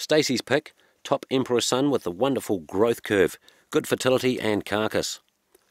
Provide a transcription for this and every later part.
Stacy's pick, top Emperor son with the wonderful growth curve, good fertility and carcass.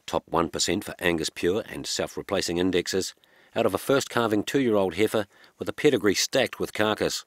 Top 1% for Angus Pure and self-replacing indexes, out of a first calving two-year-old heifer with a pedigree stacked with carcass.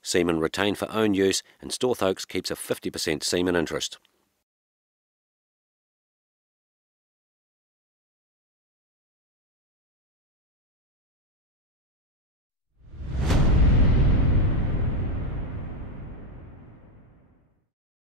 Semen retained for own use and Storth Oaks keeps a 50% semen interest.